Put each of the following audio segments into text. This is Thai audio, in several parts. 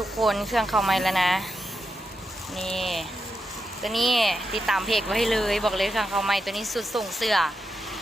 ทุกคนเครื่องเข้าไม้แล้วนะ นี่ตัวนี้ติดตามเพจไว้เลย บอกเลยเครื่องเข้าไม้ตัวนี้สุดส่งเสื้อ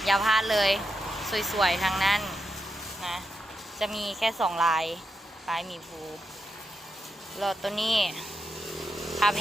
อย่าพลาดเลย สวยๆทางนั้นนะจะมีแค่สองลายลายมีภูแล้วตัวนี้พาเพ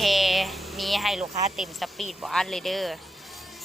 มีให้ลูกค้าเต็มสปีดบออัดเลยเดอร์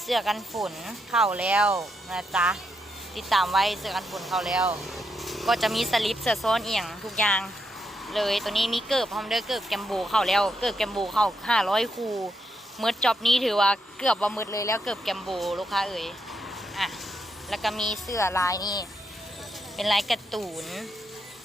เสื้อกันฝนเข้าแล้วนะจ๊ะติดตามไว้เสื้อกันฝนเข้าแล้ว ก็จะมีสลิปเสื้อโซนเอียงทุกอย่าง เลยตัวนี้มีเกิบพร้อมเด้อเกิบแกมโบเข้าแล้ว เกิบแกมโบเข้าห้าร้อยคูมืดจอบนี้ถือว่าเกือบว่ามืดเลยแล้วเกิบแกมโบลูกค้าเอ่ยอะแล้วก็มีเสื้อลายนี่ เป็นลายกร์ตูน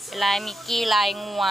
เป็นลายมิกกี้ลายงัว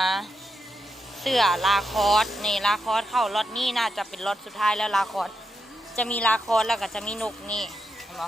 เสื้อลาคอสนี่ลาคอสเข้าล็อตนี้น่าจะเป็นล็อตสุดท้ายแล้วลาคอสจะมีลาคอสแล้วก็จะมีนกนี่เห็นไหม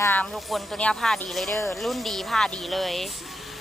งามทุกคนตัวนี้ผ้าดีเลยเด้อรุ่นดีผ้าดีเลย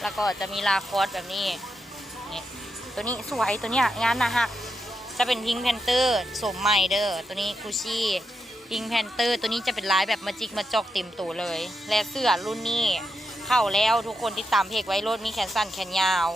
แล้วก็จะมีลาคอสแบบนี้ นี่ตัวนี้สวยตัวเนี้ยงานนะฮักจะเป็นพิงแพนเตอร์สมใหม่เด้อตัวนี้กุชี่พิงแพนเตอร์ตัวนี้จะเป็นลายแบบมาจิกมาจอกเต็มตัวเลย และเสื้อรุ่นนี้เข้าแล้วทุกคนที่ตามเพจไว้รถมีแขนสั้นแขนยาว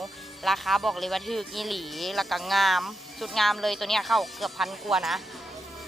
ราคาบอกเลยว่าถูกอีหลีแล้วก็งามสุดงามเลยตัวเนี้ยเข้าเกือบพันกว่านะ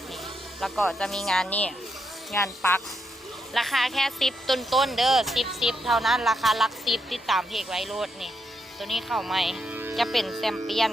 นี่แล้วก็จะมีงานนี่งานปัก ราคาแค่ซิปต้นต้นๆเด้อซิปซิปเท่านั้นราคาลักซิปติดตามเพจไว้รถนี่ตัวนี้เข้าใหม่ จะเป็นแซมเปียน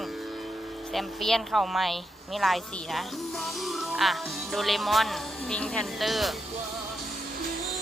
แซมเปียนเข้าใหม่ มีลายสีนะ อะ โดเรมอนพิงแพนเตอร์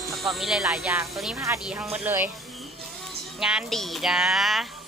แล้วก็มีหลาย ๆ อย่าง ตัวนี้ผ้าดีทั้งหมดเลย งานดีนะ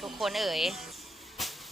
ทุกคนเอ๋ย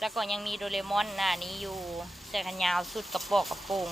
แล้วก็ยังมีโดเรมอนหน้านี้อยู่เสื้อแขนยาวสุดกระโปรงกระโปรง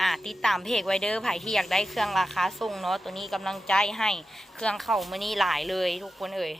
อะติดตามเพจไวเด้อไผ่ที่อยากได้เครื่องราคาส่งเนาะตัวนี้กำลังใจให้เครื่องเข้ามานี่หลายเลย ทุกคนเอ๋ย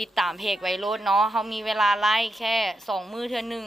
ติดตามเพจไวโรดเนาะเขามีเวลาไล่แค่สองมือเทือหนึ่ง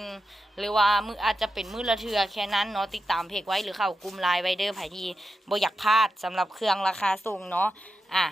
หรือว่ามืออาจจะเป็นมือละเทือแค่นั้นเนาะติดตามเพจไว้หรือเข้ากลุ่มไลน์ไวเดอร์ไผ่ที่บ่อยากพลาดสำหรับเครื่องราคาสูงเนาะอะ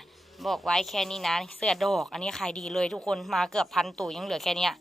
บอกไว้แค่นี้นะเสื้อดอก อันนี้ขายดีเลยทุกคนมาเกือบพันตัวยังเหลือแค่เนี้ย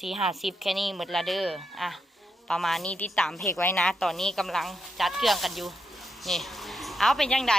สี่ห้าสิบแค่นี้หมดละเด้ออะประมาณนี้ติดตามเพจไว้นะ ตอนนี้กำลังจัดเครื่องกันอยู่นี่เอาเป็นยังไง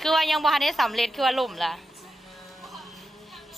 คือว่ายังบ่ทันได้สำเร็จคือว่าล่มละ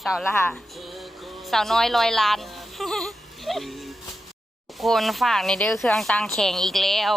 สาวละค่ะสาวน้อยร้อยล้านคนฝากในเด้อเครื่องตังแข็งอีกแล้ว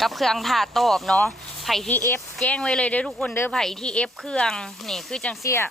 กับเครื่องถ่าตอบเนาะไผ่ที่เอฟแจ้งไว้เลยเด้อทุกคนเด้อไผ่ที่เอฟเครื่องนี่คือจังเสีย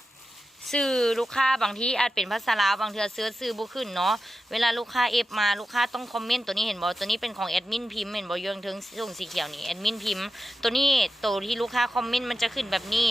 ซื้อลูกค้าบางทีอาจเป็นภาษาลาวบางเทือซื้อซื้อบุขึ้นเนาะเวลาลูกค้าเอฟมาลูกค้าต้องคอมเมนต์ตัวนี้เห็นบอตัวนี้เป็นของแอดมินพิมพ์เห็นบอยังถึงส่งสีเขียวนี่แอดมินพิมพ์ ตัวนี้ตัวที่ลูกค้าคอมเมนต์มันจะขึ้นแบบนี้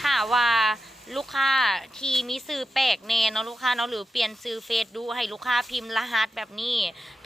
ถ้าว่า ลูกค้าที่มีซื้อแปลกแน่เนาะลูกค้าเนาะหรือเปลี่ยนซื้อเฟซดูให้ลูกค้าพิมพ์รหัสแบบนี้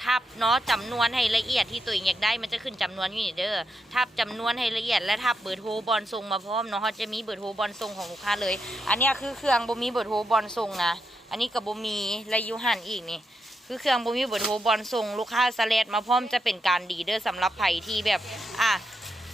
ทับเนาะจำนวนให้ละเอียดที่ตัวเองอยากได้มันจะขึ้นจำนวนอยู่นี่เด้อทับจำนวนให้ละเอียดและทับเบอร์โทรบอลทรงมาพร้อมเนาะเขาจะมีเบอร์โทรบอลทรงของลูกค้าเลย อันนี้คือเครื่องบ่มีเบอร์โทรบอลทรงนะอันนี้กับบ่มีและยูหันอีกนี่คือเครื่องบ่มีเบอร์โทรบอลส่งลูกค้าสเลดมาพร้อมจะเป็นการดีเด้อสำหรับไผ่ที่แบบอะ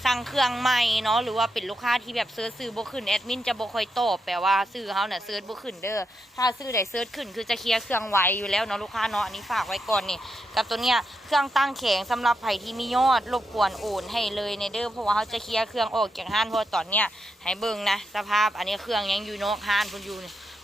สั่งเครื่องใหม่เนาะหรือว่าเป็นลูกค้าที่แบบเซิร์ชซื้อบ่ขึ้นแอดมินจะบ่ค่อยตอบแปลว่าซื้อเฮาน่ะเซิร์ชบ่ขึ้นเด้อถ้าซื้อได้เซิร์ชขึ้นคือจะเคลียร์เครื่องไว้อยู่แล้วเนาะลูกค้าเนาะอันนี้ฝากไว้ก่อนนี่กับตัวเนี้ยเครื่องตั้งแข็งสำหรับไผ่ที่มียอดรบกวนโอนให้เลยในเด้อเพราะว่าเขาจะเคลียร์เครื่องออกจากห้านเพราะว่าตอนเนี้ยให้เบิ่งนะสภาพอันนี้เครื่องยังอยู่นอกห้านพุ่นอยู่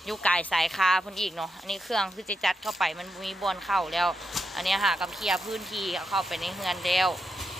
อยู่ไกลสายคาพุ่นอีกเนาะอันนี้เครื่องคือจะจัดเข้าไปมันมีบอลเข้าแล้ว อันนี้หากับเคลียร์พื้นที่เข้าไปในเฮือนแล้ว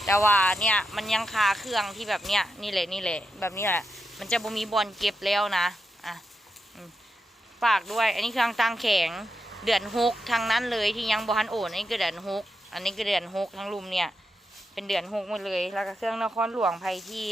แต่ว่าเนี่ยมันยังคาเครื่องที่แบบเนี้ยนี่แหละนี่แหละแบบนี้แหละมันจะบ่มีบอลเก็บแล้วนะอะฝากด้วย อันนี้เครื่องตั้งแข็งเดือนหกทางนั้นเลยที่ยังบอลโอนอันนี้ก็เดือนหกอันนี้ก็เดือนหกทั้งรุมเนี่ยเป็นเดือนหกหมดเลย แล้วก็เครื่องนครหลวงไพที่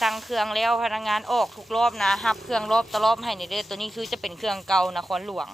สั่งเครื่องแล้วพนักงานออกทุกรอบนะฮับเครื่องรอบตะรอบให้ในเด้อตัวนี้คือจะเป็นเครื่องเก่านครหลวง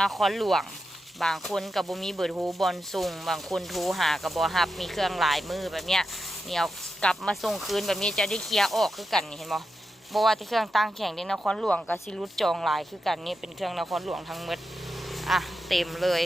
นครหลวง บางคนกับบ่มีเบอร์โทรบอลส่งบางคนโทรหากับบ่ฮับมีเครื่องหลายมือแบบเนี้ยเนี่ยกลับมาส่งคืนแบบนี้จะได้เคลียร์ออกคือกันนี่เห็นบ่บ่ว่าที่เครื่องตั้งแข่งในนครหลวงกับซิรุดจองหลายคือกันนี่เป็นเครื่องนครหลวงทั้งหมดอะเต็มเลย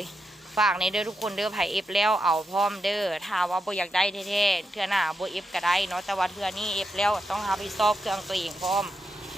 ฝากในเด้อทุกคนเด้อไผเอฟแล้วเอาพร้อมเด้อถ้าว่าบ่อยากได้แท้ๆเทื่อหน้าบ่เอฟก็ได้เนาะแต่ว่าเทื่อนี้เอฟแล้วต้องหาไปซอบเครื่องตัวเองพร้อม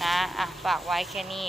นะอะฝากไว้แค่นี้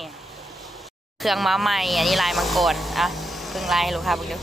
เครื่องมาใหม่อันนี้ลายมังกรอะ เพิ่งไลายให้ลูกค้าเพิ่งดู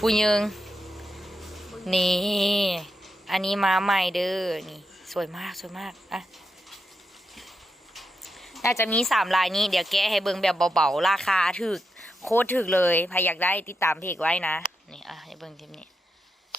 ผู้ยิงนี่ อันนี้มาใหม่เด้อนี่ สวยมากสวยมากอะน่าจะมีสามลายนี้เดี๋ยวแกะให้เบิ่งแบบเบาๆ ราคาถึกโคตรถึกเลยใครอยากได้ติดตามเพจไว้นะนี่อะให้เบิ่งคลิปนี้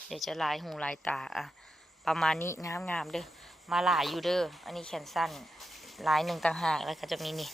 เดี๋ยวจะลายหูลายตาอะประมาณนี้งามงามเด้อมาหลายอยู่เด้ออันนี้แขนสั้นลายหนึ่งต่างหากแล้วก็จะมีนี่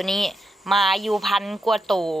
ตัวนี้มาอยู่พันกว่าตัว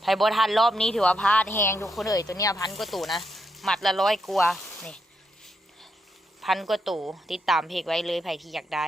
ไพบอทันรอบนี้ถือว่าพลาดแหงทุกคนเอ่ยตัวเนี้ยพันกว่าตัวนะหมัดละร้อยกว่านี่พันกว่าตัวติดตามเพจไว้เลยใครที่อยากได้